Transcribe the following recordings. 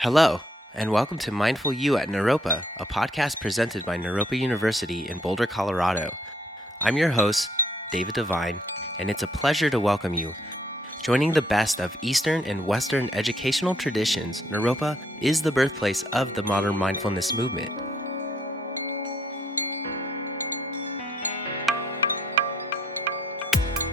Hello, and welcome to Mindful U at Naropa, a podcast presented by Naropa University in Boulder, Colorado. I'm your host, David Devine, and it's a pleasure to welcome you. Joining the best of Eastern and Western educational traditions, Naropa is the birthplace of the modern mindfulness movement.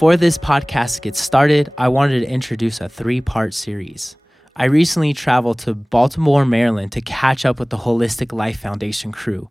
Before this podcast gets started, I wanted to introduce a three part series. I recently traveled to Baltimore, Maryland to catch up with the Holistic Life Foundation crew,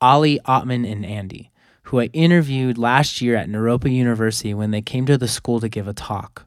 Ali, Atman, and Andy, who I interviewed last year at Naropa University when they came to the school to give a talk.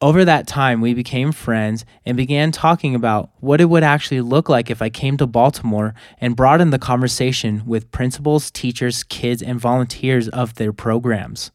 Over that time, we became friends and began talking about what it would actually look like if I came to Baltimore and broadened the conversation with principals, teachers, kids, and volunteers of their programs.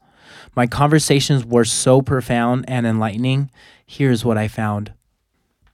My conversations were so profound and enlightening. Here's what I found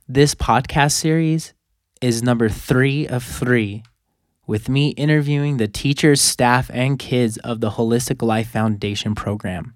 this podcast series is number three of three, with me interviewing the teachers, staff, and kids of the Holistic Life Foundation program.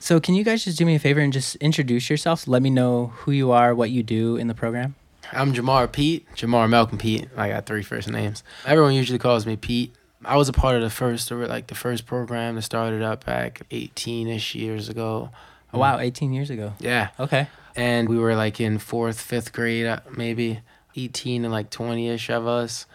So, can you guys just do me a favor and just introduce yourselves? Let me know who you are, what you do in the program. I'm Jamar Pete, Jamar Malcolm Pete. I got three first names. Everyone usually calls me Pete. I was a part of the first, like the first program that started up back 18 ish years ago. Oh, wow, 18 years ago. Yeah. Okay. And we were like in fourth, fifth grade, uh, maybe 18 and like 20 ish of us,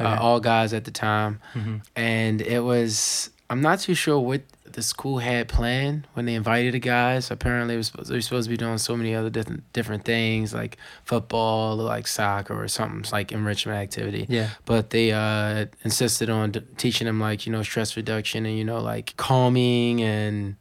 Okay. uh, all guys at the time. Mhm. And it was, I'm not too sure what the school had planned when they invited the guys. Apparently, was, they were supposed to be doing so many other different different things like football, or like soccer, or something like enrichment activity Yeah. but they uh, insisted on d- teaching them like you know stress reduction and you know like calming and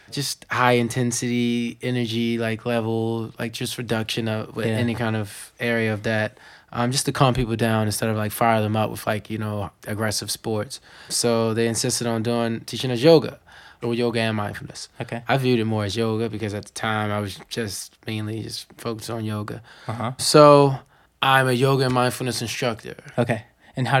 just high intensity energy like level like just reduction of Yeah. any kind of area of that um, just to calm people down instead of like fire them up with like you know aggressive sports so they insisted on doing teaching us yoga or yoga and mindfulness Okay. i viewed it more as yoga because at the time i was just mainly just focused on yoga Uh huh. so i'm a yoga and mindfulness instructor Okay. And how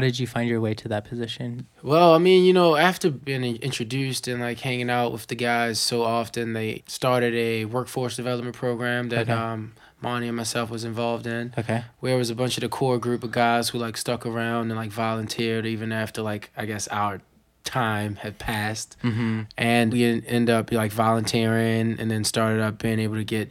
did you find your way to that position? Well, I mean, you know, after being introduced and like hanging out with the guys so often, they started a workforce development program that Okay. um, Monty and myself was involved in, Okay. where it was a bunch of the core group of guys who like stuck around and like volunteered even after like I guess our time had passed, Mm-hmm. and we en- end up like volunteering and then started up being able to get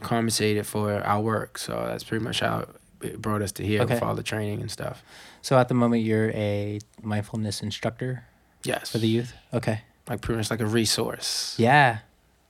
compensated for our work. So that's pretty much how it brought us to here Okay. with all the training and stuff. So at the moment, you're a mindfulness instructor Yes, for the youth. Okay. like pretty much like a resource. Yeah.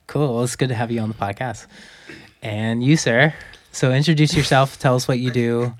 Cool. Well, it's good to have you on the podcast. And you, sir. So introduce yourself. Tell us what you do.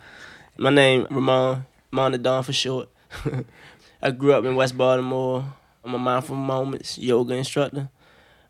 My name Ramon Monadon for short. I grew up in West Baltimore. I'm a mindful moments yoga instructor.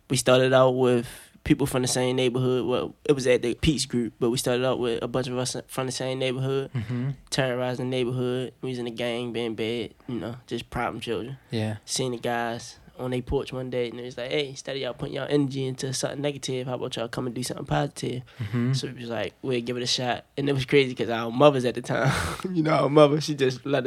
We started out with people from the same neighborhood. Well, it was at the Peace Group, but we started out with a bunch of us from the same neighborhood, Mm-hmm. terrorizing the neighborhood. We was in the gang, being bad, you know, just problem children. Yeah. Seeing the guys on their porch one day, and it was like, "Hey, instead of y'all putting y'all energy into something negative, how about y'all come and do something positive?" Mm-hmm. So it was like, we'll give it a shot. And it was crazy because our mothers at the time, you know, our mother, she just let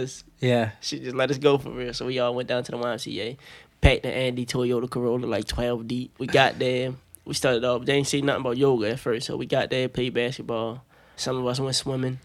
us, Yeah. she just let us go for real. So we all went down to the YMCA, packed the Andy Toyota Corolla like 12 deep. We got there, we started off, they didn't say nothing about yoga at first. So we got there, played basketball. Some of us went swimming.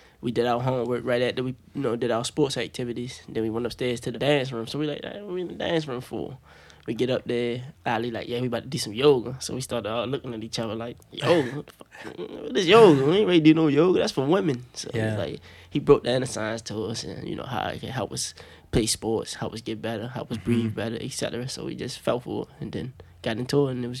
We did our homework right after we, you know, did our sports activities. Then we went upstairs to the dance room. So we like, "Hey, we in the dance room for? We get up there, Ali like, yeah, we about to do some yoga. So we started all looking at each other like, yoga? What, what is yoga? We ain't ready to do no yoga. That's for women. So Yeah. like he broke down the science to us and you know how it can help us play sports, help us get better, help us breathe mm-hmm. better, etc. So we just fell for it and then got into it and it was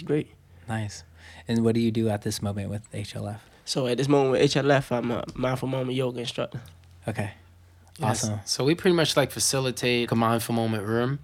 great. Nice. And what do you do at this moment with HLF? So at this moment with HLF, I'm a mindful moment yoga instructor. Okay. Yes. Awesome. So we pretty much like facilitate a mindful moment room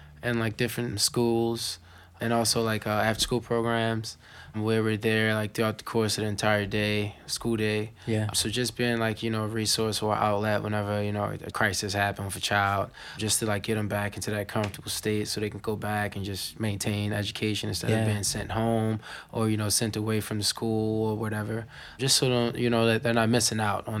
and like different schools and also like uh, after school programs where we're there like throughout the course of the entire day, school day. Yeah. So just being like you know a resource or outlet whenever you know a crisis happens with a child, just to like get them back into that comfortable state so they can go back and just maintain education instead Yeah. of being sent home or you know sent away from the school or whatever. Just so don't you know that they're not missing out on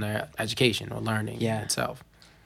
their education or learning Yeah. itself.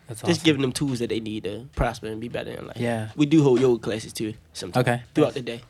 That's Just awesome. giving them tools that they need to prosper and be better in life. Yeah. We do hold yoga classes too sometimes Okay. throughout the day.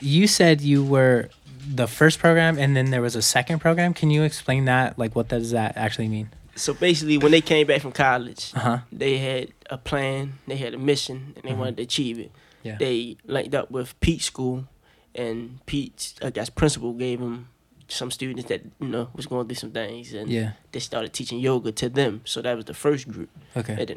You said you were the first program and then there was a second program. Can you explain that? Like, what does that actually mean? So basically, when they came back from college, Uh huh. they had a plan, they had a mission, and they Mhm. wanted to achieve it. Yeah. They linked up with Pete School, and Pete's, I guess, principal gave them some students that you know was going through some things, and Yeah. they started teaching yoga to them. So that was the first group, Okay. and then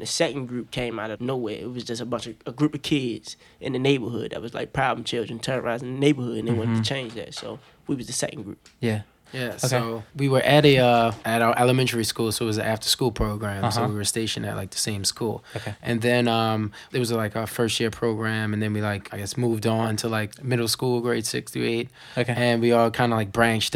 the second group came out of nowhere. It was just a bunch of a group of kids in the neighborhood that was like problem children terrorizing the neighborhood, and they wanted Mhm. to change that. So we was the second group. Yeah. Yeah, so we were at a uh, at our elementary school, so it was an after school program. So Uh-huh. we were stationed at like the same school. Okay. And then um, there was like our first year program, and then we like I guess moved on to like middle school, grade six through eight, Okay. and we all kind of like branched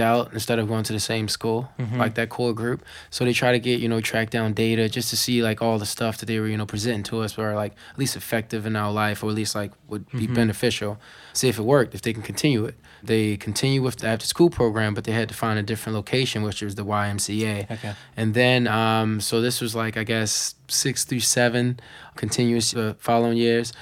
out instead of going to the same school, Mhm. like that core group. So they try to get you know track down data just to see like all the stuff that they were you know presenting to us were like at least effective in our life, or at least like would be Mhm. beneficial. See if it worked, if they can continue it. They continue with the after school program, but they had to find a different location, which was the YMCA. Okay. And then, um, so this was like, I guess, six through seven, continuous uh, following years.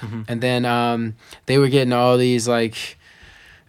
Mhm. And then um, they were getting all these like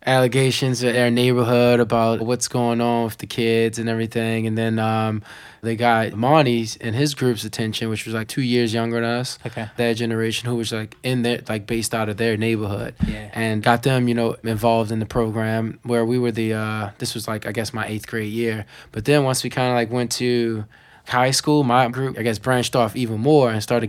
allegations in their neighborhood about what's going on with the kids and everything. And then um, they got Monty's and his group's attention, which was like two years younger than us. Okay. That generation who was like in there, like based out of their neighborhood Yeah. and got them, you know, involved in the program where we were the uh this was like I guess my 8th grade year. But then once we kind of like went to high school, my group I guess branched off even more and started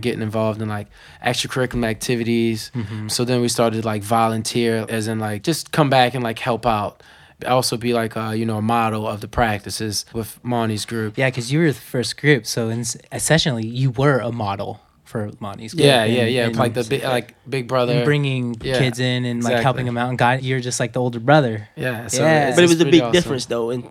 getting involved in like extracurricular activities. Mhm. So then we started like volunteer as in like just come back and like help out. Also be like a, you know a model of the practices with Monty's group. Yeah, because you were the first group, so in, essentially you were a model for Monty's. group Yeah, yeah, and- yeah. and like the big, like big brother. and bringing Yeah, kids in and like helping them out. And God, you're just like the older brother. yeah, so Yeah. But it was a big awesome. difference though in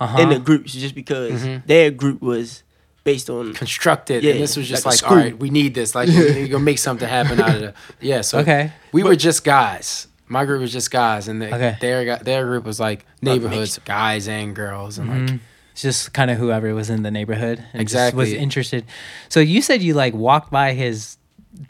Uh-huh. in the groups, just because Mhm. their group was based on constructed Yeah, and this was just like like, all right we need this like you're gonna make something happen out of it yeah so Okay. we were just guys my group was just guys and the, Okay. their their group was like neighborhoods guys and girls and like Mhm. It's just kind of whoever was in the neighborhood and just was interested. So you said you like walked by his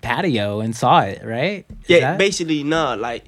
patio and saw it, right? Is Yeah, that- basically, nah. Like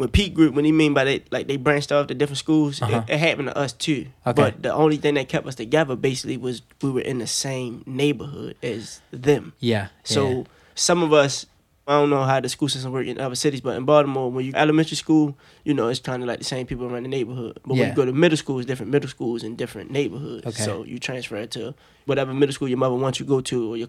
when Pete Group, when he mean by that, like they branched off to different schools. Uh-huh. It, it happened to us too. Okay. But the only thing that kept us together basically was we were in the same neighborhood as them. yeah. So yeah. some of us, I don't know how the school system work in other cities, but in Baltimore, when you elementary school, you know, it's kind of like the same people around the neighborhood. But Yeah. when you go to middle school, it's different middle schools in different neighborhoods. Okay. So you transfer to whatever middle school your mother wants you to go to or your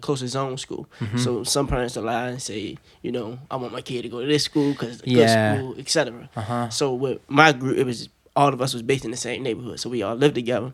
closest zone school. Mhm. So some parents will lie and say, you know, I want my kid to go to this school because it's a Yeah. good school, etc. uh-huh. So with my group, it was all of us was based in the same neighborhood, so we all lived together.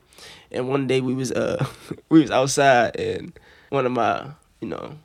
And one day we was uh we was outside, and one of my you know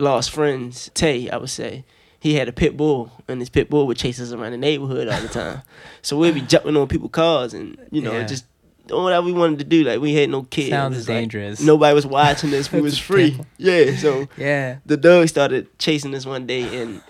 lost friends, Tay, I would say, he had a pit bull, and this pit bull would chase us around the neighborhood all the time. so we'd be jumping on people's cars, and you know Yeah. just doing whatever we wanted to do. Like we had no kids. Sounds It's like dangerous. nobody was watching us. We was free. Yeah. So Yeah. the dog started chasing us one day, and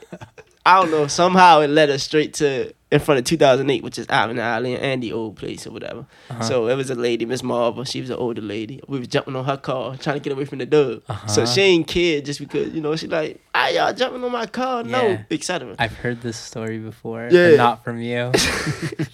I don't know. Somehow it led us straight to in front of 2008, which is Alvin Alley and Andy old place or whatever. Uh-huh. So it was a lady, Miss Marva. She was an older lady. We was jumping on her car, trying to get away from the dog. Uh-huh. So she ain't kid just because you know she like, ah, y'all jumping on my car, no, Yeah. etc. I've heard this story before, Yeah. but not from you.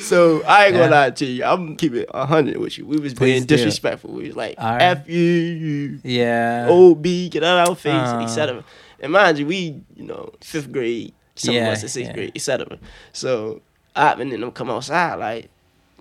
So I ain't gonna lie to you. I'm keeping a hundred with you. We was Please being do. disrespectful. We was like, right. F you, yeah. OB, get out of our face, Uh. etc. And mind you, we, you know, fifth grade, some Yeah, of us in sixth yeah. grade, etc. So I and them come outside like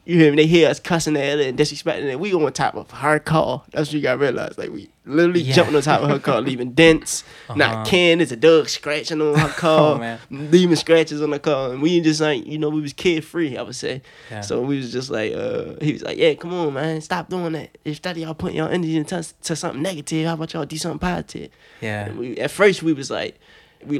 you hear me, they hear us cussing at her and disrespecting it. We on top of her car. That's what you gotta realize. Like we literally Yeah. jumping on top of her car, leaving dents, Uh-huh. not can, it's a dog scratching on her car, Oh, man. leaving scratches on the car. And we just like, you know, we was kid free, I would say. Yeah. So we was just like, uh, he was like, yeah, come on, man, stop doing that. Instead of y'all putting your energy into to something negative, how about y'all do something positive? yeah. And we, at first, we was like, we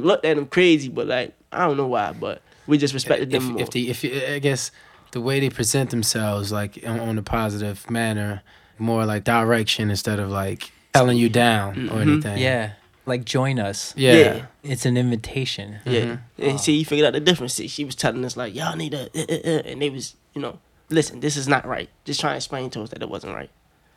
looked at them crazy, but like I don't know why, but we just respected if, them more. if the if I guess the way they present themselves like on, on a positive manner, more like direction instead of like telling you down or Mhm. anything. Yeah. Like join us. Yeah. Yeah. It's an invitation. Yeah, Mhm. and see, you figured out the difference. See, she was telling us like, y'all need to, uh, uh, uh, and they was, you know, listen, this is not right. Just trying to explain to us that it wasn't right.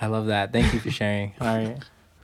I love that. Thank you for sharing. All right.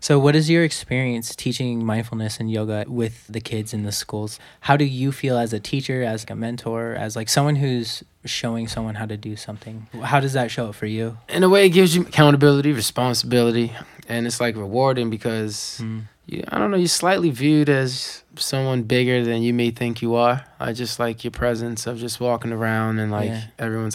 So, what is your experience teaching mindfulness and yoga with the kids in the schools? How do you feel as a teacher, as a mentor, as like someone who's showing someone how to do something? How does that show up for you? In a way, it gives you accountability, responsibility, and it's like rewarding because Mm. You, I don't know, you're slightly viewed as someone bigger than you may think you are. I just like your presence of just walking around and like Yeah. everyone's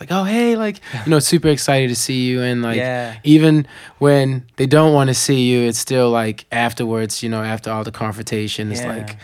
like, oh hey, like you know, super excited to see you and like yeah. even when they don't want to see you, it's still like afterwards, you know, after all the confrontation, it's Yeah. like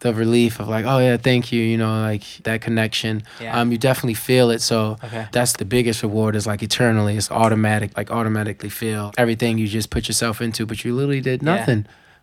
the relief of like, oh yeah, thank you, you know, like that connection. Yeah. Um, you definitely feel it. So Okay. that's the biggest reward is like eternally. It's automatic, like automatically feel everything you just put yourself into, but you literally did Yeah.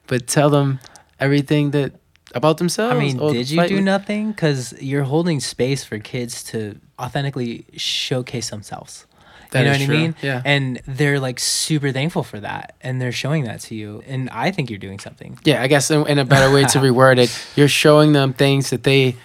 But tell them everything that about themselves. I mean, did you slightly- do nothing? Because you're holding space for kids to authentically showcase themselves. That you know what true, I mean? yeah. And they're like super thankful for that. And they're showing that to you. And I think you're doing something. Yeah, I guess in, in a better way to reword it, you're showing them things that they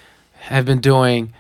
have been doing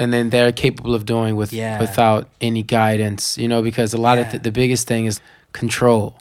and then they're capable of doing with Yeah. without any guidance, you know, because a lot of th- the biggest thing is control.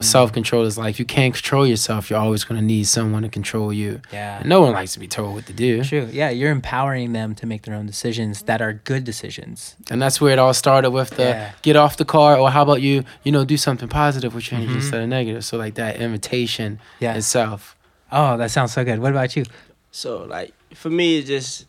Mm. Self-control is like if you can't control yourself, you're always going to need someone to control you. Yeah. And no one likes to be told what to do. True. Yeah, you're empowering them to make their own decisions that are good decisions. And that's where it all started with the Yeah. get off the car or how about you, you know, do something positive with your energy Mhm. instead of negative. So like that invitation Yeah. itself. Oh, that sounds so good. What about you? So like for me, it's just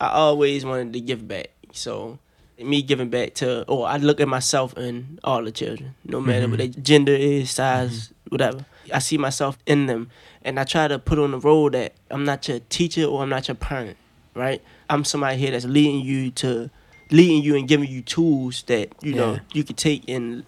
I always wanted to give back. So me giving back to, or I look at myself and all the children, no matter Mhm. what their gender is, size, whatever. I see myself in them, and I try to put on the role that I'm not your teacher or I'm not your parent, right? I'm somebody here that's leading you to, leading you and giving you tools that you know you can take and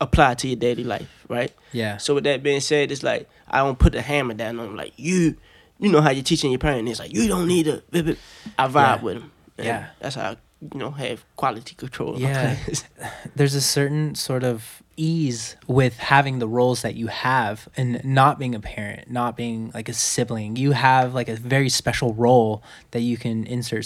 apply to your daily life, right? Yeah. So with that being said, it's like I don't put the hammer down on like you. You know how you're teaching your parent. It's like you don't need to. blah, blah." I vibe Yeah. with them. Yeah. that's how you know have quality control. Yeah. There's a certain sort of ease with having the roles that you have and not being a parent, not being like a sibling. You have like a very special role that you can insert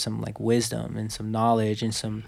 some like wisdom and some knowledge and some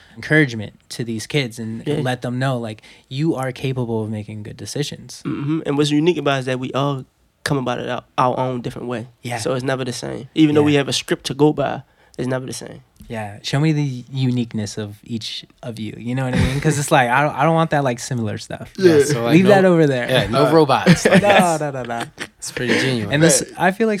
encouragement to these kids and Yeah. let them know like you are capable of making good decisions. hmm And what's unique about it is that we all come about it our, our own different way. Yeah. So it's never the same. Even though we have a script to go by, it's never the same. Yeah, show me the uniqueness of each of you. You know what I mean? Because it's like I don't, I don't want that like similar stuff. Yeah, so, like, leave no- that over there. Yeah, no robots. Like, no, that's- no, no, no. It's pretty genuine. And this, I feel like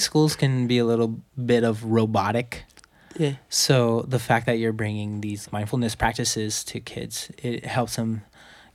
schools can be a little bit of robotic. Yeah. So the fact that you're bringing these mindfulness practices to kids, it helps them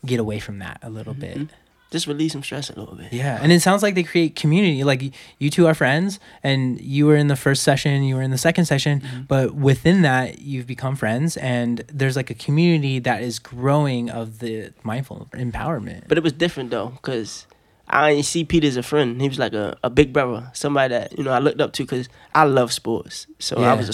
get away from that a little mm-hmm. bit. Just release some stress a little bit. Yeah, and it sounds like they create community. Like you two are friends, and you were in the first session, you were in the second session, Mhm. but within that, you've become friends, and there's like a community that is growing of the mindful empowerment. But it was different though, cause I didn't see Pete as a friend. He was like a, a big brother, somebody that you know I looked up to, cause I love sports. So Yeah. I was a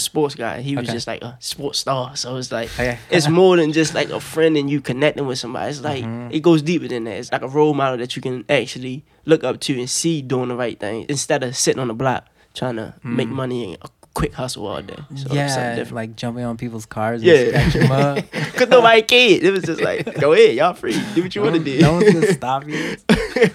sports guy. He was Okay. just like a sports star. So it's like Okay. it's more than just like a friend and you connecting with somebody. It's like Mhm. it goes deeper than that. It's like a role model that you can actually look up to and see doing the right thing instead of sitting on the block trying to make Mm. money and a quick hustle all day. So yeah, different. like jumping on people's cars and Yeah. scratching them up. Cause nobody cared. It was just like, go ahead, y'all free. Do what you want to do. No one's gonna stop you.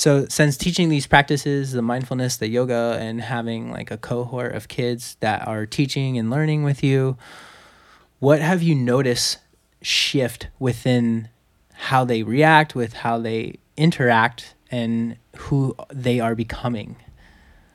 So, since teaching these practices, the mindfulness, the yoga, and having like a cohort of kids that are teaching and learning with you, what have you noticed shift within how they react, with how they interact, and who they are becoming?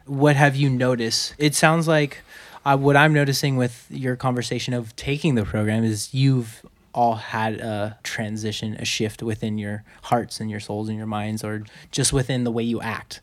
What have you noticed? It sounds like uh, what I'm noticing with your conversation of taking the program is you've all had a transition, a shift within your hearts and your souls and your minds, or just within the way you act.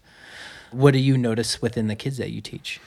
What do you notice within the kids that you teach?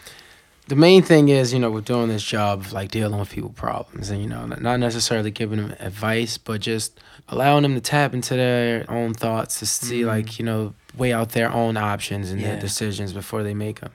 the main thing is, you know, we're doing this job of like dealing with people problems and, you know, not necessarily giving them advice, but just allowing them to tap into their own thoughts to see, Mhm. like, you know, weigh out their own options and Yeah. their decisions before they make them.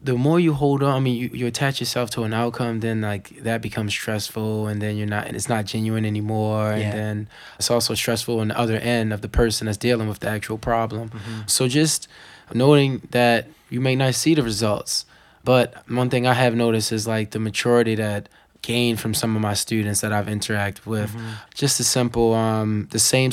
The more you hold on, I mean, you, you attach yourself to an outcome, then like that becomes stressful, and then you're not, and it's not genuine anymore, Yeah. and then it's also stressful on the other end of the person that's dealing with the actual problem. Mhm. So just noting that you may not see the results, but one thing I have noticed is like the maturity that gained from some of my students that I've interacted with. Mhm. Just a simple, um, the same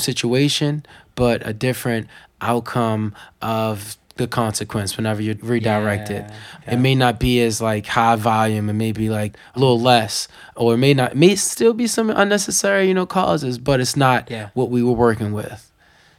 situation, but a different outcome of the consequence whenever you redirect it. Yeah, It may not be as like high volume. It may be like a little less, or it may not. May still be some unnecessary, you know, causes, but it's not Yeah. what we were working with,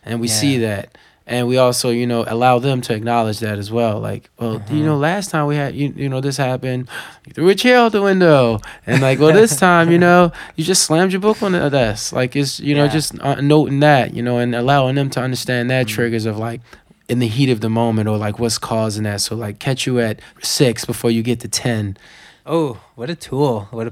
and we see that, and we also, you know, allow them to acknowledge that as well. Like, well, Mhm. you know, last time we had, you, you know, this happened, you threw a chair out the window, and like, well, this time, you know, you just slammed your book on the desk. Like, it's you know, just uh, noting that, you know, and allowing them to understand that Mhm. triggers of like in the heat of the moment or like what's causing that. So like catch you at six before you get to ten. Oh, what a tool! What a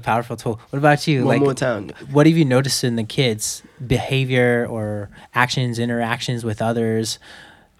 powerful tool. What about you? One like, more time. what have you noticed in the kids' behavior or actions, interactions with others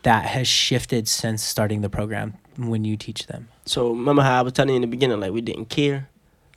that has shifted since starting the program when you teach them? So remember how I was telling you in the beginning, like we didn't care.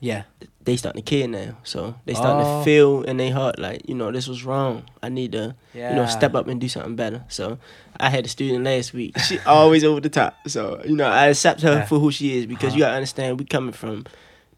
Yeah. They starting to care now. So they starting Oh. to feel in their heart like, you know, this was wrong. I need to, Yeah. you know, step up and do something better. So I had a student last week. She always over the top. So, you know, I accept her Yeah. for who she is because you Uh-huh. gotta understand we coming from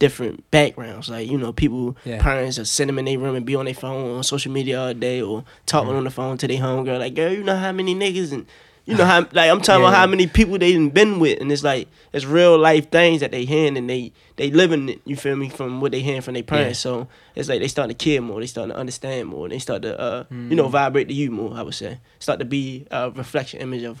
different backgrounds. Like, you know, people Yeah. parents are them in their room and be on their phone on social media all day or talking Mhm. on the phone to their homegirl, like, girl, you know how many niggas and you know how like I'm talking Yeah, about how many people they done been with and it's like it's real life things that they hearing and they they living it, you feel me, from what they hearing from their parents. So it's like they start to care more, they start to understand more, they start to uh you know, Mm. vibrate to you more, I would say. Start to be a reflection image of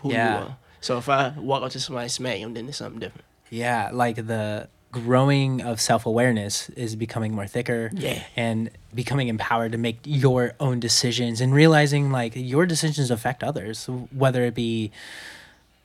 who Yeah. you are. So if I walk up to somebody and smack them, then it's something different. Yeah, like the growing of self awareness is becoming more thicker. Yeah. And becoming empowered to make your own decisions and realizing like your decisions affect others, whether it be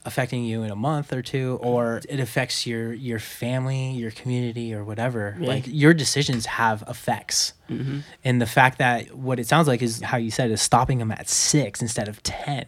affecting you in a month or two or it affects your your family, your community or whatever. Yeah. Like your decisions have effects. Mm-hmm. And the fact that what it sounds like is how you said is stopping them at 6 instead of 10.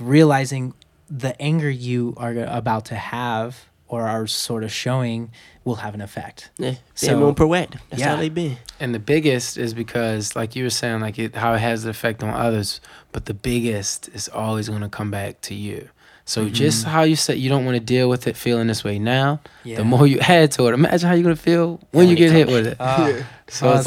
Realizing the anger you are about to have or are sort of showing will have an effect. Yeah. Being So- more proactive. That's Yeah. how they been. And the biggest is because, like you were saying, like it, how it has an effect on others, but the biggest is always going to come back to you. So just Mhm. how you said you don't want to deal with it feeling this way now, Yeah. the more you add to it, imagine how you're going to feel when When you get hit with it. Ah, So Oh, it's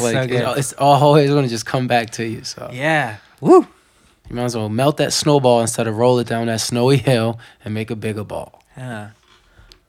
like good. it- it's always going to just come back to you. So yeah. Woo. you might as well melt that snowball instead of roll it down that snowy hill and make a bigger ball. Yeah.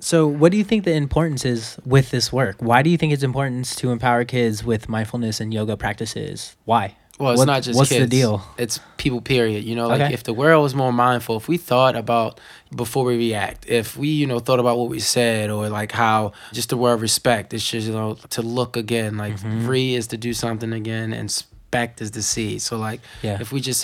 So, what do you think the importance is with this work? Why do you think it's important to empower kids with mindfulness and yoga practices? Why? Well, it's What- not just kids. what's the deal? It's people. Period. You know, like Okay. if the world was more mindful, if we thought about before we react, if we you know thought about what we said or like how just the word respect, it's just you know to look again. Like Mhm. re is to do something again, and spect is to see. So like Yeah. if we just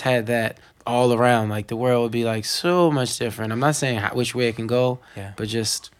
had that all around, like the world would be like so much different. I'm not saying how, which way it can go, Yeah. but just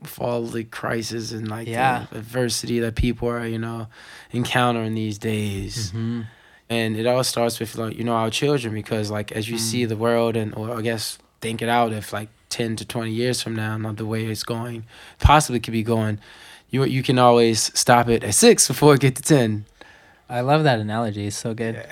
with all the crisis and like Yeah. adversity that people are you know encountering these days hmm and it all starts with like you know our children because like as you Mm. see the world and or i guess think it out if like 10 to 20 years from now not the way it's going possibly could be going you you can always stop it at six before it get to 10 I love that analogy. It's so good.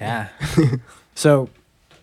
Yeah. so,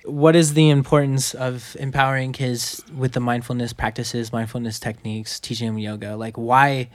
what is the importance of empowering kids with the mindfulness practices, mindfulness techniques, teaching them yoga? Like, why?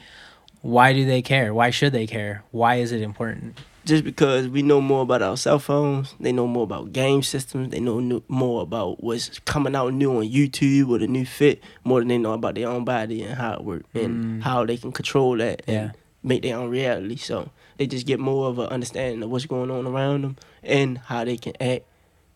Why do they care? Why should they care? Why is it important? just because we know more about our cell phones, they know more about game systems, they know new, more about what's coming out new on YouTube or the new fit, more than they know about their own body and how it works Mm. and how they can control that Yeah. and make their own reality. So they just get more of an understanding of what's going on around them and how they can act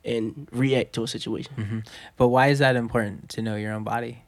and react to a situation. hmm But why is that important to know your own body?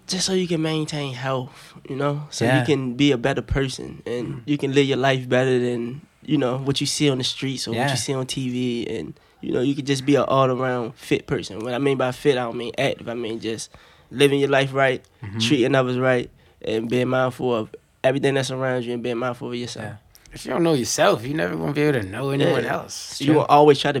just so you can maintain health, you know, so Yeah. you can be a better person and Mm. you can live your life better than you know what you see on the streets or what you see on TV, and you know you can just be an all around fit person. What I mean by fit, I don't mean active. I mean just living your life right, Mhm. treating others right, and being mindful of everything that's around you and being mindful of yourself. Yeah. If you don't know yourself you're never going to be able to know anyone Yeah. else So you will always try to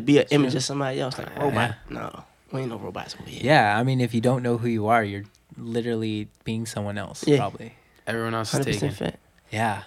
be an image True. of somebody else, like uh, Yeah. robot. No, We ain't no robots over here. Yeah, I mean, if you don't know who you are, you're literally being someone else, Yeah. probably. Everyone else is taken. percent fact. Yeah.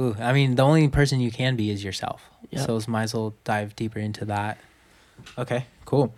Ooh, I mean, the only person you can be is yourself. Yep. So might as well dive deeper into that. Okay, cool.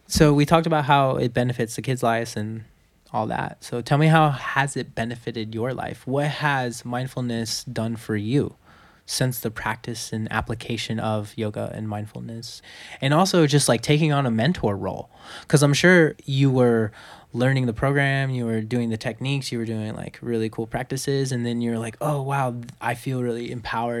So we talked about how it benefits the kids' lives and all that. So tell me how has it benefited your life? What has mindfulness done for you since the practice and application of yoga and mindfulness? And also just like taking on a mentor role. Cuz I'm sure you were learning the program, you were doing the techniques, you were doing like really cool practices and then you're like, "Oh, wow, I feel really empowered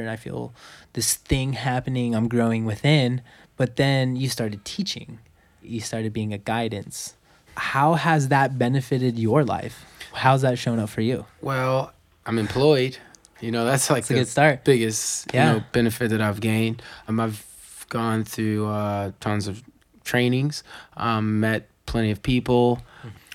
and I feel this thing happening, I'm growing within." But then you started teaching. You started being a guidance. How has that benefited your life? How's that shown up for you? Well, I'm employed. You know, that's like a the good start. biggest Yeah. you know benefit that I've gained. Um, I've gone through uh, tons of trainings, um, met plenty of people,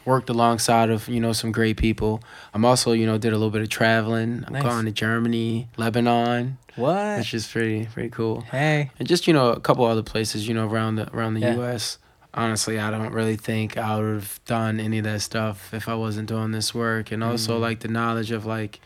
worked alongside of you know some great people. I'm also you know did a little bit of traveling. I've gone to Germany, Lebanon, What? which is pretty pretty cool. Hey. and just you know a couple other places you know around the around the Yeah. U.S. Honestly, I don't really think I would have done any of that stuff if I wasn't doing this work, and also Mm. like the knowledge of like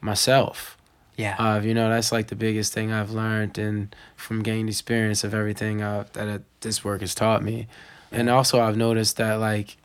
myself. Yeah. Uh, you know, that's like the biggest thing I've learned, and from gained experience of everything uh, that uh, this work has taught me, and also I've noticed that like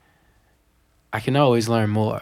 I can always learn more.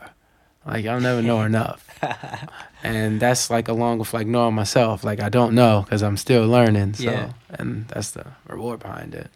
Like I'll never know enough, and that's like along with like knowing myself. Like I don't know because I'm still learning. So, Yeah. and that's the reward behind it.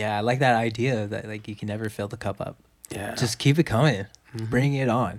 Yeah, I like that idea that like you can never fill the cup up. Yeah, Just keep it coming. Mhm. Bring it on.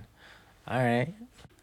All right.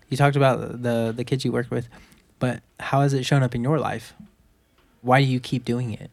You talked about the the kids you work with, but how has it shown up in your life? Why do you keep doing it?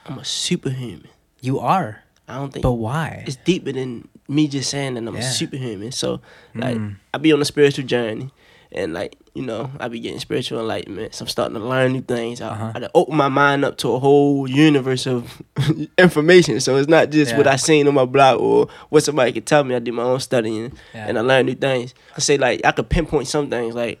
I'm a superhuman. You are, I don't think but why? it's deeper than me just saying that I'm Yeah. a superhuman. So like Mm. I be on a spiritual journey and like, you know, I be getting spiritual enlightenment. So I'm starting to learn new things. I, Uh-huh. I open my mind up to a whole universe of information. So it's not just what I seen on my blog or what somebody could tell me. I do my own studying Yeah. and I learn new things. I say like I could pinpoint some things. Like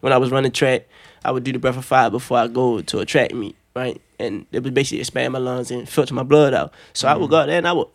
when I was running track, I would do the breath of fire before I go to a track meet, right? And it would basically expand my lungs and filter my blood out. So I would go out there and I would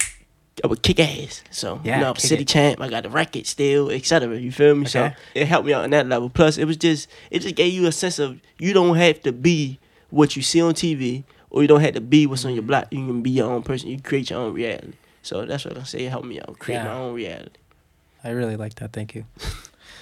I would kick ass. So Yeah, you know, I'm city it. champ. I got the record still, etc. You feel me? So it helped me out on that level. Plus, it was just it just gave you a sense of you don't have to be what you see on TV, or you don't have to be what's on your block. You can be your own person. You create your own reality. So that's what I say. It helped me out create Yeah. my own reality. I really like that. Thank you.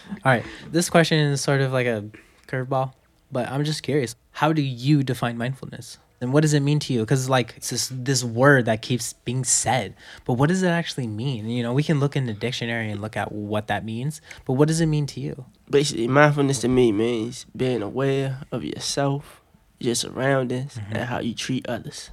All right. This question is sort of like a curveball, but I'm just curious. How do you define mindfulness? And what does it mean to you? Because like it's this this word that keeps being said, but what does it actually mean? You know, we can look in the dictionary and look at what that means, but what does it mean to you? Basically, mindfulness to me means being aware of yourself, your surroundings, Mhm. and how you treat others.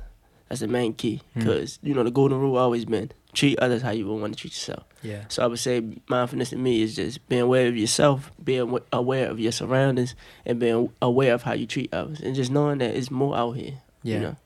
That's the main key. Mm. Because you know the golden rule always been treat others how you would want to treat yourself. Yeah. So I would say mindfulness to me is just being aware of yourself, being aware of your surroundings, and being aware of how you treat others, and just knowing that it's more out here. Yeah. You know?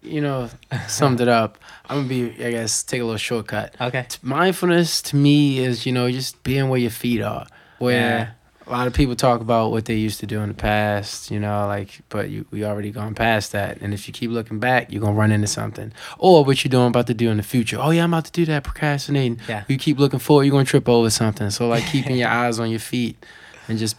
you know, summed it up. I'm gonna be, I guess, take a little shortcut. Okay. mindfulness to me is you know just being where your feet are where a lot of people talk about what they used to do in the past you know like but you we already gone past that and if you keep looking back you're gonna run into something or what you're doing about to do in the future oh yeah i'm about to do that procrastinating Yeah. you keep looking forward you're gonna trip over something so like keeping your eyes on your feet and just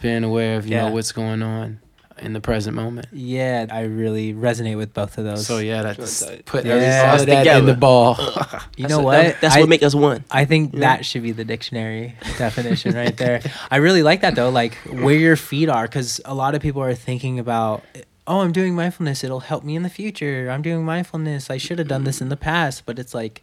being aware of you Yeah. know what's going on in the present moment Yeah, I really resonate with both of those. so yeah Trying that's to put Yeah. every- all Us of that in together. the ball you know what- what? that- that's I- what make us one. I think Yeah. that should be the dictionary definition right there. I really like that though, like where your feet are, because a lot of people are thinking about, oh, I'm doing mindfulness, it'll help me in the future. I'm doing mindfulness, I should have done this in the past, but it's like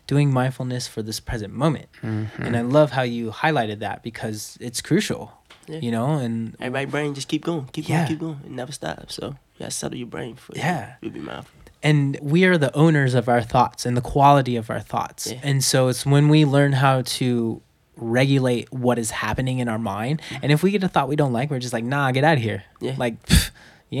doing mindfulness for this present moment. Mhm. And I love how you highlighted that because it's crucial, Yeah. you know, and Everybody brain just keep going, keep Yeah. going, keep going. It never stops. So you gotta settle your brain for Yeah. You'll be mindful. and we are the owners of our thoughts and the quality of our thoughts. Yeah. And so it's when we learn how to regulate what is happening in our mind. Mm-hmm. And if we get a thought we don't like, we're just like, nah, get out of here. Yeah. Like, pff, you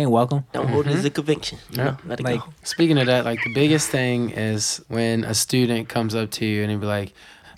ain't welcome. Don't hold it as a mm-hmm. conviction. You Yeah. know, let it Like- go. Speaking of that, like the biggest thing is when a student comes up to you and they be like,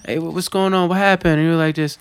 "Hey, what's going on? What happened?" And you're like, "This,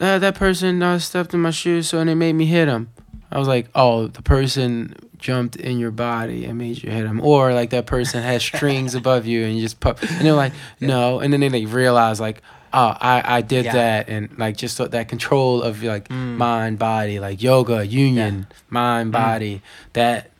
uh, that person uh, stepped in my shoes, so and it made me hit him." I was like, "Oh, the person jumped in your body and made you hit him, or like that person has strings above you and you just pop, and they're like, no, and then they like realize like, oh, I I did Yeah. that, and like just so that control of like Mm. mind body, like yoga, union, mind body, that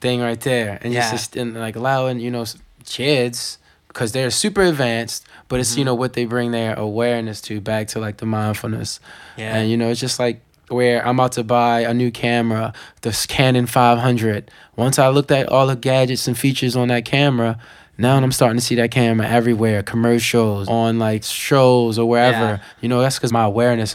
thing right there, and Yeah. just and like allowing you know kids because they're super advanced, but it's Mm-hmm. you know what they bring their awareness to back to like the mindfulness. Yeah. And you know, it's just like where I'm about to buy a new camera, the Canon 500. Once I looked at all the gadgets and features on that camera, now I'm starting to see that camera everywhere, commercials, on like shows or wherever. Yeah. You know, that's because my awareness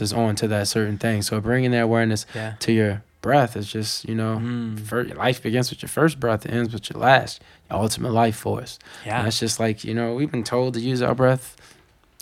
is on to that certain thing. So bringing that awareness Yeah. to your breath is just, you know, Mm. fir- life begins with your first breath, it ends with your last, ultimate life force. Yeah. And that's just like, you know, we've been told to use our breath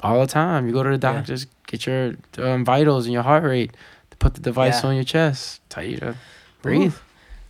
all the time. You go to the Yeah. doctors, get your um, vitals and your heart rate, to put the device Yeah. on your chest, tell you to breathe Ooh.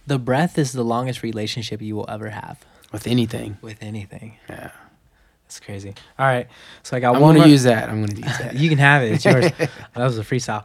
The breath is the longest relationship you will ever have with anything. with anything. Yeah. That's crazy. All right. So I got I'm one gonna use that. I'm gonna use that. you can have it. It's yours. that was a freestyle.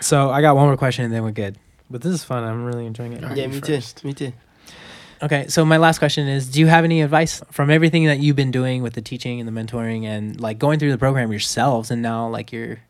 So I got one more question and then we're good. But this is fun. I'm really enjoying it. Alright, Yeah, me first. too. Me too. Okay, so my last question is do you have any advice from everything that you've been doing with the teaching and the mentoring and like going through the program yourselves and now like you're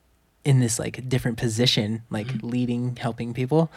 in this like different position like leading helping people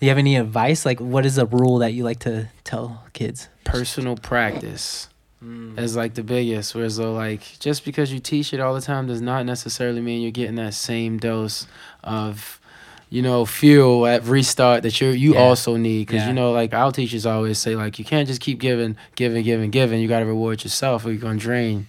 do you have any advice like what is a rule that you like to tell kids Personal practice Mm. is like the biggest. Whereas though, like just because you teach it all the time does not necessarily mean you're getting that same dose of, you know, fuel at restart that you you Yeah. also need. Because Yeah. you know, like our teachers always say, like you can't just keep giving, giving, giving, giving. You got to reward yourself, or you're gonna drain.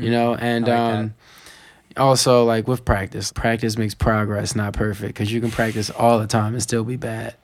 You know, and I like that. um. Also, like with practice, practice makes progress, not perfect, because you can practice all the time and still be bad.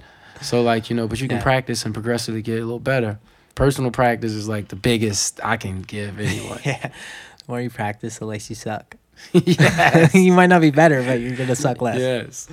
So, like, you know, but you can Yeah. practice and progressively get a little better. Personal practice is like the biggest I can give anyone. yeah the more you practice the less you suck yes. you might not be better but you're gonna suck less yes.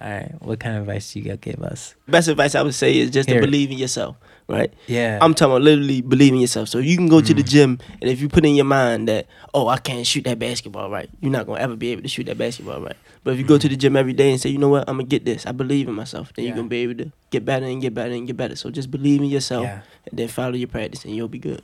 All right what kind of advice do you got give us Best advice I would say is just Here. to believe in yourself, right? yeah I'm talking about literally believe in yourself. So you can go to the Mm. gym, and if you put in your mind that, oh, I can't shoot that basketball right, you're not gonna ever be able to shoot that basketball right. But if you go to the gym every day and say, you know what, I'm gonna get this, I believe in myself, then Yeah. you're gonna be able to get better and get better and get better. So just believe in yourself, yeah and then follow your practice, and you'll be good.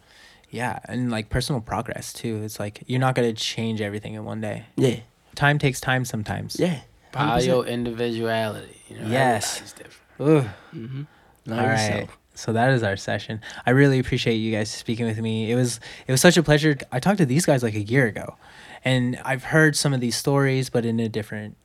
yeah and like personal progress too it's like you're not gonna change everything in one day Yeah, time takes time sometimes yeah. By your individuality. You know, Yes. everybody's different. Ooh. Mm-hmm. All right. So that is our session. I really appreciate you guys speaking with me. It was it was such a pleasure. I talked to these guys like a year ago, and I've heard some of these stories, but in a different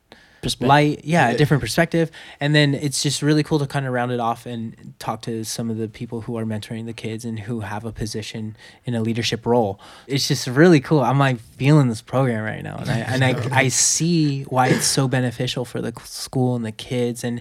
Perspective. light. Yeah, a different perspective. And then it's just really cool to kind of round it off and talk to some of the people who are mentoring the kids and who have a position in a leadership role. It's just really cool. I'm like feeling this program right now, and I and I, I see why it's so beneficial for the school and the kids, and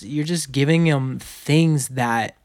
you're just giving them things that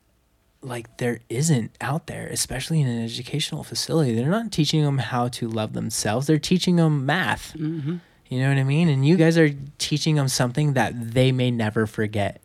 like there isn't out there especially in an educational facility they're not teaching them how to love themselves they're teaching them math Mm-hmm. You know what I mean? And you guys are teaching them something that they may never forget.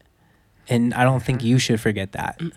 And I don't think mm-hmm. you should forget that.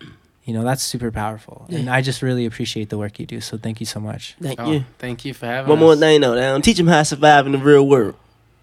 You know, that's super powerful. And I just really appreciate the work you do. So thank you so much. Thank Oh, you. Thank you for having One us. more thing though, they don't teach them how to survive in the real world.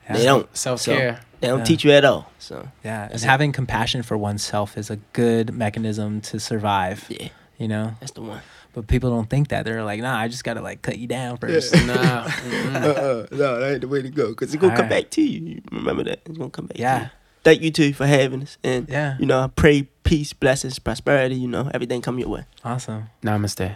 They don't. Self care. They don't Yeah. teach you at all. So Yeah. And That's it. having compassion for oneself is a good mechanism to survive, yeah, you know? that's the one. But people don't think that. They're like, nah, I just got to like cut you down first. nah. mm-mm. uh, no, that ain't the way to go. Cause it's gonna come Alright. back to you. You Remember that. It's gonna come back. To Yeah. you. Thank you too for having us, and Yeah. you know I pray peace, blessings, prosperity. You know everything come your way. Awesome. Namaste.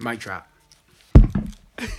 Mic drop.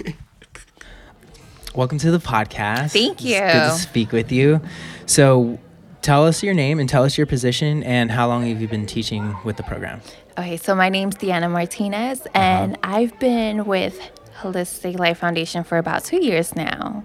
Welcome to the podcast. Thank It's good to you. speak with you. So, tell us your name and tell us your position and how long have you been teaching with the program? Okay, so my name's Deanna Martinez, and I've been with Holistic Life Foundation for about two years now.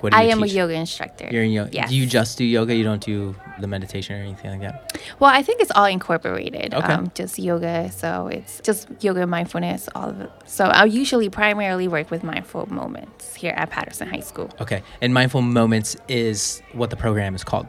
What do I am a yoga instructor. You're in yoga. Yes. Do you just do yoga? You don't do the meditation or anything like that? well, I think it's all incorporated. Okay. Um, just yoga, so it's just yoga, mindfulness, all of it. So I usually primarily work with mindful moments here at Patterson High School. Okay. And mindful moments is what the program is called,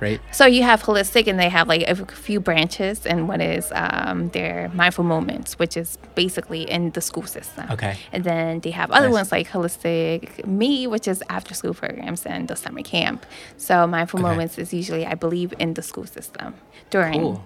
right? So you have holistic, and they have like a few branches, and one is um, their mindful moments, which is basically in the school system. Okay. And then they have other Nice. ones like holistic me, which is after school programs and the summer camp. So mindful Okay. moments is usually, I believe, in the school system during Cool.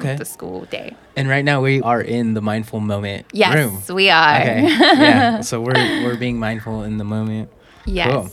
Okay. the school day. And right now we are in the mindful moment Yes, room. Yes, we are. Okay. yeah. So we're we're being mindful in the moment. yes. Cool.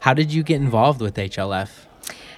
How did you get involved with HLF?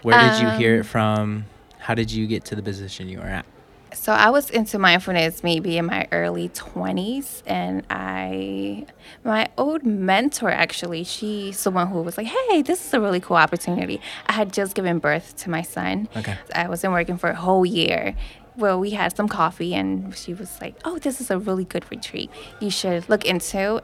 Where did you hear it Um, from? How did you get to the position you are at? So I was into mindfulness maybe in my early 20s and I my old mentor actually, she's someone who was like, "Hey, this is a really cool opportunity." I had just given birth to my son. Okay. I wasn't working for a whole year. Well, we had some coffee and she was like, "Oh, this is a really good retreat. You should look into."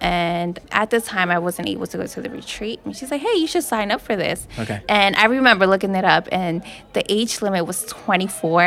And at the time I wasn't able to go to the retreat. And she's like, "Hey, you should sign up for this." Okay. And I remember looking it up, and the age limit was 24,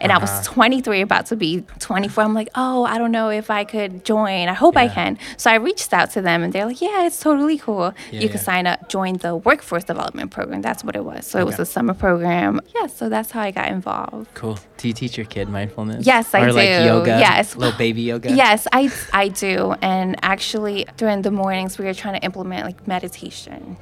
and I Uh-huh. was 23, about to be 24. I'm like, oh, I don't know if I could join. I hope I can. So I reached out to them, and they're like, yeah, it's totally cool. Yeah, you can sign up, join the workforce development program. That's what it was. So it was a summer program. Yeah, so that's how I got involved. Cool. Do you teach your kid mindfulness? Yes, I or like do. yoga? Yes. Little baby yoga? Yes, I I do. And actually during the mornings we were trying to implement like meditation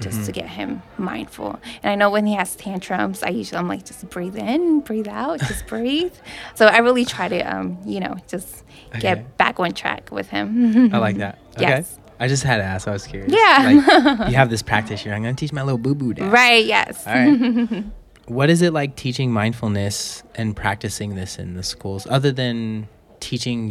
just Mm-hmm. to get him mindful. And I know when he has tantrums, I usually I'm like just breathe in, breathe out, just breathe. So I really try to um, you know, just Okay. get back on track with him. I like that. Okay. Yes. I just had to ask. I was curious. Yeah. Like, you have this practice here. I'm going to teach my little boo boo dad. Right, yes. All right. What is it like teaching mindfulness and practicing this in the schools other than teaching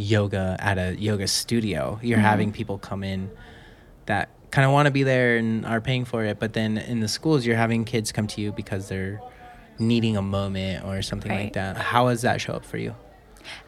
yoga at a yoga studio? You're Mm-hmm. having people come in that kind of want to be there and are paying for it, but then in the schools, you're having kids come to you because they're needing a moment or something like that. How does that show up for you?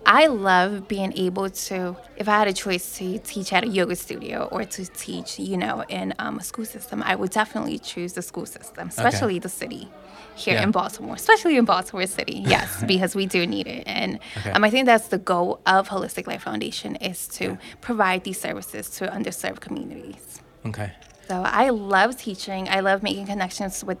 I love being able to, if I had a choice to teach at a yoga studio or to teach, you know, in um, a school system, I would definitely choose the school system, especially the city here Yeah. in Baltimore, especially in Baltimore City. Yes, because we do need it. And Okay. um, I think that's the goal of Holistic Life Foundation is to provide these services to underserved communities. Okay. So I love teaching. I love making connections with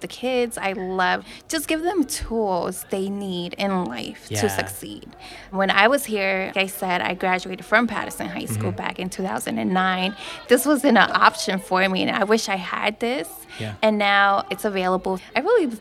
the kids. I love just give them tools they need in life Yeah. to succeed. When I was here, like I said, I graduated from Patterson High School Mm-hmm. back in 2009. This wasn't an option for me, and I wish I had this. Yeah. And now it's available. I really,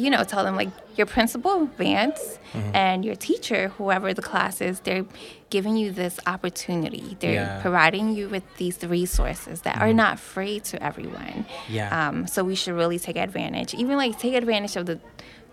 you know, tell them like your principal, Vance, Mm-hmm. and your teacher, whoever the class is, they're giving you this opportunity. They're Yeah. Mm-hmm. providing you with these resources that are not free to everyone. Yeah. Um, so we should really take advantage. Even like take advantage of the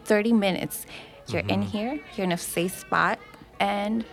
30 minutes. You're in Mm-hmm. here, you're in a safe spot, and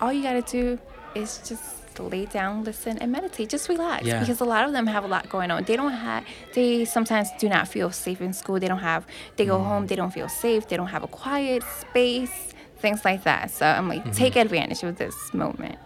all you gotta do is just lay down, listen, and meditate. Just relax Yeah. because a lot of them have a lot going on. They don't have. They sometimes do not feel safe in school. They don't have. They Mm. go home. They don't feel safe. They don't have a quiet space. Things like that. So I'm like, Mm-hmm. take advantage of this moment.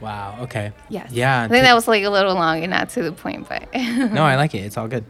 Wow. Okay. Yes. Yeah. I think that was like a little long and not to the point, but no, I like it. It's all good.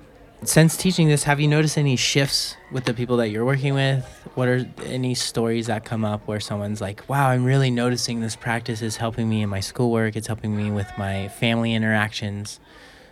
Since teaching this, have you noticed any shifts with the people that you're working with? What are any stories that come up where someone's like, wow, I'm really noticing this practice is helping me in my schoolwork, it's helping me with my family interactions?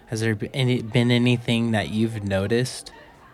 Has there been, any, been anything that you've noticed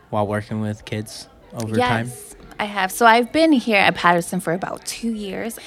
while working with kids over time? yes, I have. So I've been here at Patterson for about two years.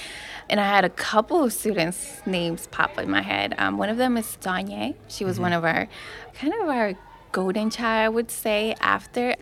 And I had a couple of students' names pop in my head. Um, one of them is Danye. She Mm-hmm. was one of our, kind of our golden child, I would say. After,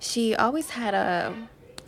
she always had a,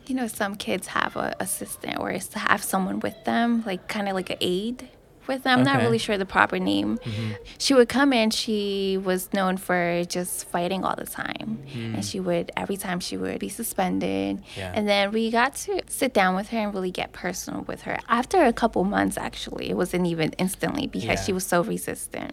you know, some kids have a assistant or have someone with them, like kind of like an aide with them. I'm not really sure the proper name. Mm-hmm. She would come in. She was known for just fighting all the time, and she would every time she would be suspended. Mm. Yeah. And then we got to sit down with her and really get personal with her. After a couple months, actually, it wasn't even instantly because Yeah. Mm-hmm. she was so resistant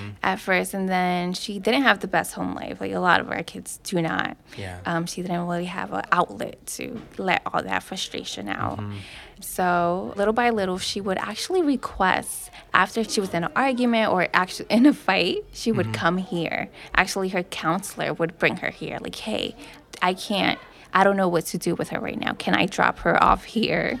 at first. And then she didn't have the best home life. Like a lot of our kids do not. Yeah. Um, she didn't really have an outlet to let all that frustration out. Mm-hmm. So little by little, she would actually request after she was in an argument or actually in a fight, she would mm-hmm. come here. Actually, her counselor would bring her here. Like, hey, I can't. I don't know what to do with her right now. Can I drop her off here?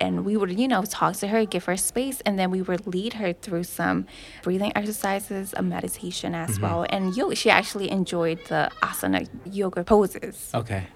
And we would, you know, talk to her, give her space, and then we would lead her through some breathing exercises, a meditation as mm-hmm. well. And yoga, she actually enjoyed the asana yoga poses. Okay.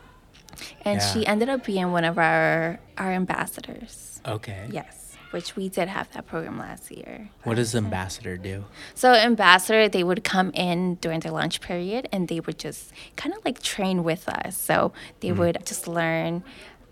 And Yeah. she ended up being one of our our ambassadors. Okay. Yes, which we did have that program last year. What does ambassador do? So ambassador, they would come in during their lunch period and they would just kind of like train with us. So they mm-hmm. would just learn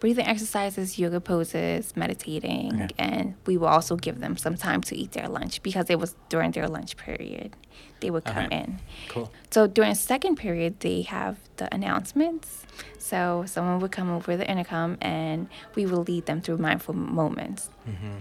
breathing exercises, yoga poses, meditating, Okay. and we will also give them some time to eat their lunch because it was during their lunch period. They would come Okay. in. Cool. So during second period, they have the announcements. So someone would come over the intercom and we will lead them through mindful moments. Mm-hmm.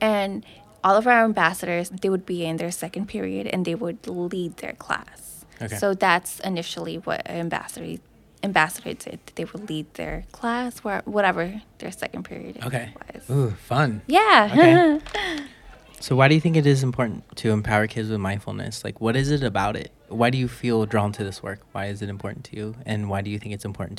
And all of our ambassadors, they would be in their second period and they would lead their class. Okay. So that's initially what ambassador ambassador did. They would lead their class, where whatever their second period Okay. was. Ooh, fun. Yeah. Okay. So why do you think it is important to empower kids with mindfulness? Like what is it about it? Why do you feel drawn to this work? Why is it important to you? And why do you think it's important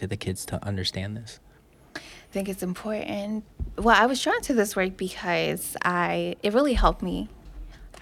to the kids to understand this? I think it's important. Well, I was drawn to this work because I it really helped me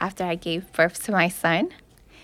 after I gave birth to my son.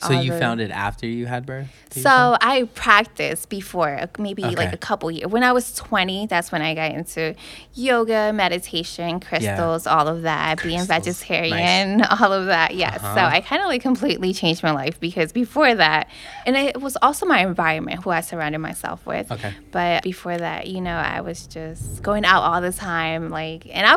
So you the- found it after you had birth? So? I practiced before, maybe like a couple years. When I was 20, that's when I got into yoga, meditation, crystals, all of that, being Crystals. vegetarian, all of that. Yes. So Uh-huh. I kind of like completely changed my life because before that, and it was also my environment who I surrounded myself with. Okay. But before that, you know, I was just going out all the time, like, and I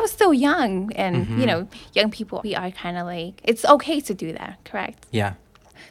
was still young, and Mm-hmm. you know, young people, we are kind of like, it's okay to do that, correct? Yeah.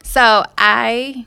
So I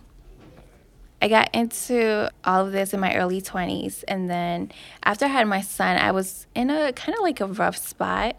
I got into all of this in my early 20s and then after I had my son I was in a kind of like a rough spot.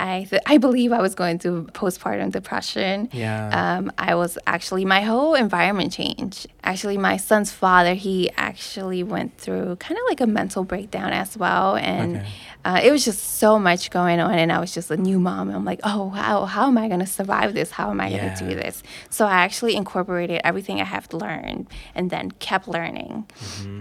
I th- I believe I was going through postpartum depression. Yeah. Um, I was actually my whole environment changed. Actually, my son's father he actually went through kind of like a mental breakdown as well, and Okay. uh, it was just so much going on. And I was just a new mom. And I'm like, oh wow, how am I gonna survive this? How am I gonna do this? So I actually incorporated everything I have learned, and then kept learning. Mm-hmm.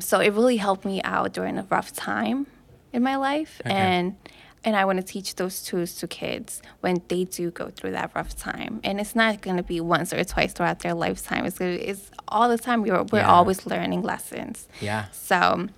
So it really helped me out during a rough time in my life, Okay. and and I want to teach those tools to kids when they do go through that rough time. And it's not going to be once or twice throughout their lifetime. It's gonna, it's all the time. We're we're Yeah. always learning lessons. Yeah. So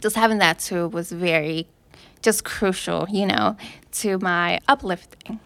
just having that tool was very just crucial, you know, to my uplifting.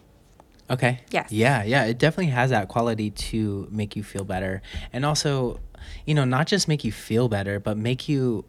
Okay. Yes. Yeah, yeah. It definitely has that quality to make you feel better. And also, you know, not just make you feel better, but make you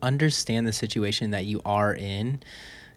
understand the situation that you are in.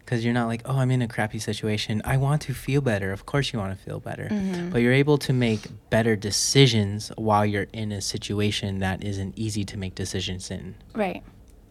Because you're not like, oh, I'm in a crappy situation. I want to feel better. Of course, you want to feel better. But you're able to make better decisions while you're in a situation that isn't easy to make decisions in. Right.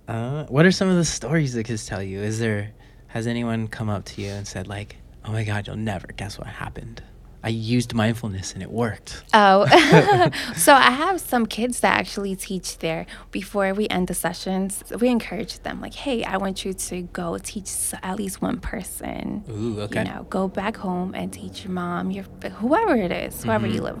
Uh, what are some of the stories that kids tell you? Is there has anyone come up to you and said like, "Oh my God, you'll never guess what happened. I used mindfulness and it worked." Oh, so I have some kids that actually teach there. Before we end the sessions, we encourage them like, "Hey, I want you to go teach at least one person. Ooh, okay. You know, go back home and teach your mom, your whoever it is, whoever Mm-hmm. you live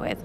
with."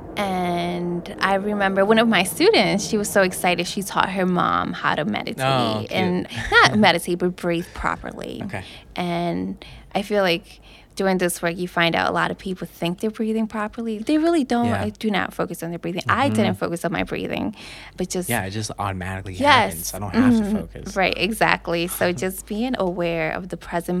And I remember one of my students. She was so excited. She taught her mom how to meditate Oh, and not meditate, but breathe properly. Okay. And I feel like doing this work, you find out a lot of people think they're breathing properly. They really don't. Yeah. Mm-hmm. I do not focus on their breathing. I didn't focus on my breathing, but just Yeah, it just automatically Yes. happens. I don't have Mhm. to focus. Right, exactly. So just being aware of the present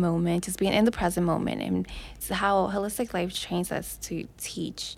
moment, just being in the present moment, and how holistic life trains us to teach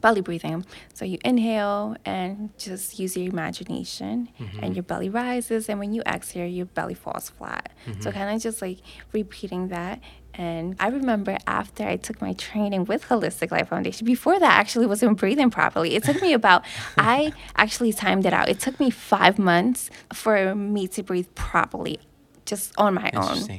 belly breathing. So you inhale and just use your imagination, Mm-hmm. and your belly rises, and when you exhale, your belly falls flat. Mm-hmm. So kind of just like repeating that. And I remember after I took my training with Holistic Life Foundation, before that, I actually wasn't breathing properly. It took me about, I actually timed it out. It took me five months for me to breathe properly, just on my own,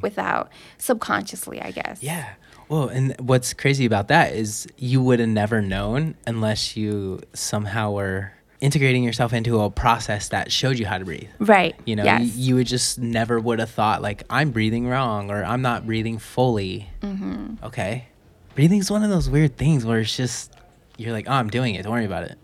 without subconsciously, I guess. Yeah. Well, and what's crazy about that is you would have never known unless you somehow were integrating yourself into a process that showed you how to breathe. Right. You know, yes. you, you would just never would have thought like I'm breathing wrong or I'm not breathing fully. Mm-hmm. Okay, breathing's one of those weird things where it's just you're like, oh, I'm doing it. Don't worry about it.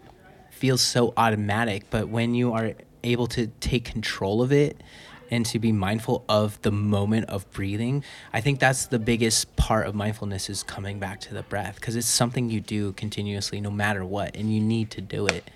Feels so automatic, but when you are able to take control of it and to be mindful of the moment of breathing, I think that's the biggest part of mindfulness is coming back to the breath because it's something you do continuously no matter what, and you need to do it.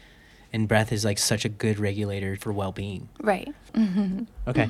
And breath is like such a good regulator for well-being. right. Okay.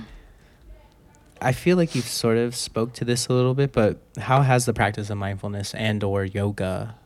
I feel like you've sort of spoke to this a little bit, but how has the practice of mindfulness and or yoga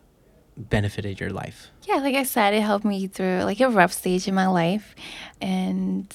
benefited your life? Yeah, like I said, it helped me through like a rough stage in my life. And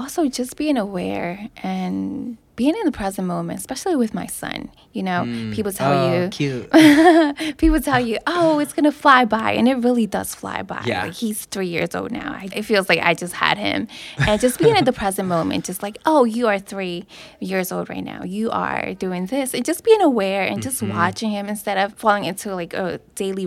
also just being aware and being in the present moment, especially with my son. You know, people tell Oh, you, cute. people tell you, oh, it's gonna fly by, and it really does fly by. Yeah. Like he's three years old now. I- It feels like I just had him, and just being in the present moment, just like, oh, you are three years old right now. You are doing this, and just being aware and just Mm-hmm. watching him instead of falling into like a daily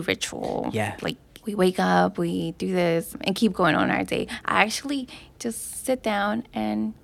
ritual. Yeah. Like we wake up, we do this, and keep going on our day. I actually just sit down and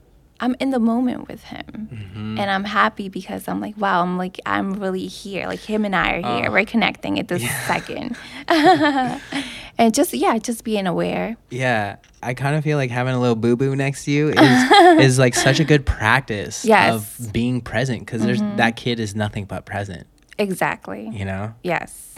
I'm in the moment with him. Mm-hmm. And I'm happy because I'm like, wow, I'm like, I'm really here. Like him and I are here. Oh. We're connecting at this second. and just, yeah, just being aware. Yeah, I kind of feel like having a little boo boo next to you is is like such a good practice Yes. of being present because there's that kid is nothing but present. Exactly. You know, Yes.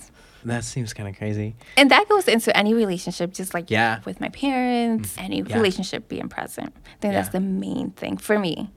That seems kind of crazy. And that goes into any relationship, just like Yeah. with my parents, mm. any Yeah. relationship being present. I think that's the main thing for me.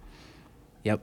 Yep.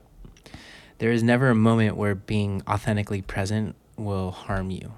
There is never a moment where being authentically present will harm you.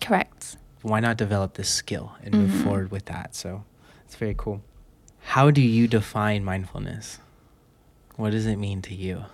Correct. Why not develop this skill and move mm-hmm. forward with that? So it's very cool. How do you define mindfulness? What does it mean to you?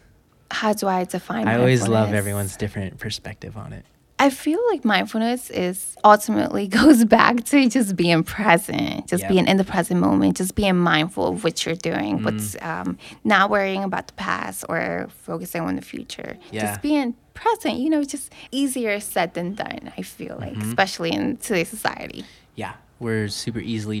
How do I define I always love everyone's different perspective on it. I feel like mindfulness is ultimately goes back to just being present, just being in the present moment, just being mindful of what you're doing, Mm. what's um, not worrying about the past or focusing on the future. Yeah. Just being present, you know, just easier said than done. I feel like, Mm-hmm. especially in today's society. Yeah, we're super easily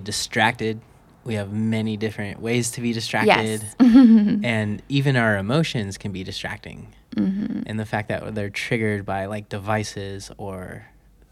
distracted. We have many different ways to be distracted. and even our emotions can be distracting. And the fact that they're triggered by like devices or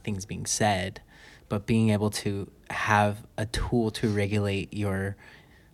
things being said, but being able to have a tool to regulate your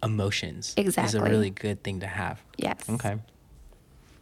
emotions is a really good thing to have. Yes. Okay.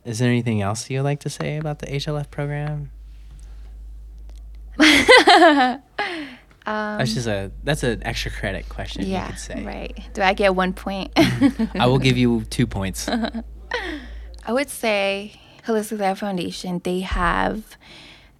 Is there anything else you'd like to say about the HLF program? that's just a that's an extra credit question you Um, Yeah. could say. Right. Do I get one point? I will give you two points. I would say Holistic Life Foundation, they have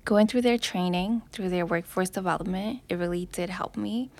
going through their training, through their workforce development, it really did help me.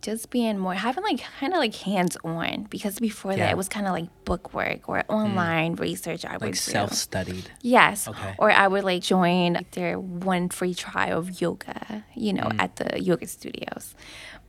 Just being more having like kind of like hands on because before Yeah. that it was kind of like book work or online research I would like do. self studied. Yes. Okay. Or I would like join their one free trial of yoga, you know, Mm. at the yoga studios.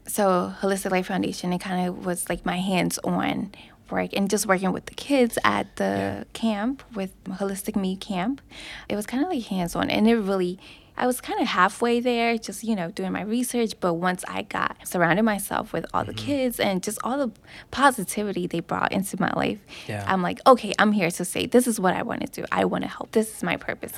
So Holistic Life Foundation, it kind of was like my hands on work and just working with the kids at the Yeah. camp with Holistic Me Camp. It was kind of like hands on and it really I was kind of halfway there, just you know, doing my research. But once I got surrounded myself with all the Mm-hmm. kids and just all the positivity they brought into my life, Yeah. I'm like, okay, I'm here to say this is what I want to do. I want to help. This is my purpose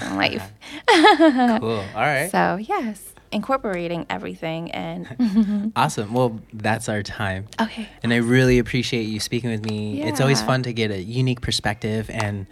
in life. Cool. All right. So yes, incorporating everything and Awesome. Well, that's our time. okay, And I really appreciate you speaking with me. yeah. It's always fun to get a unique perspective and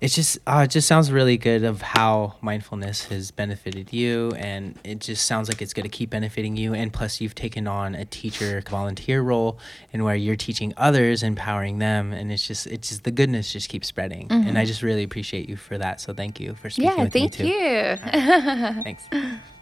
it's just uh, it just sounds really good of how mindfulness has benefited you and it just sounds like it's going to keep benefiting you and plus you've taken on a teacher volunteer role and where you're teaching others empowering them and it's just it's just the goodness just keeps spreading and I just really appreciate you for that so thank you for speaking yeah, with me too Thank you. Thanks.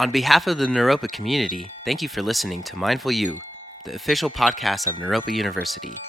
On behalf of the Naropa community, thank you for listening to Mindful U, the official podcast of Naropa University.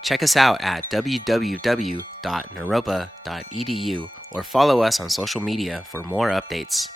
Check us out at www.naropa.edu or follow us on social media for more updates.